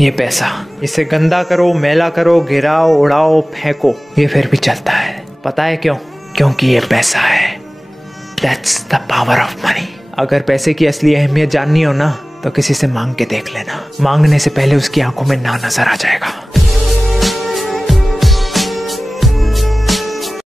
ये पैसा। इसे गंदा करो, मैला करो, गिराओ, उड़ाओ, फेंको, ये फिर भी चलता है। पता है क्यों? क्योंकि ये पैसा है। That's the power of money अगर पैसे की असली अहमियत जाननी हो ना तो किसी से मांग के देख लेना। मांगने से पहले उसकी आँखों में ना नज़र आ जाएगा।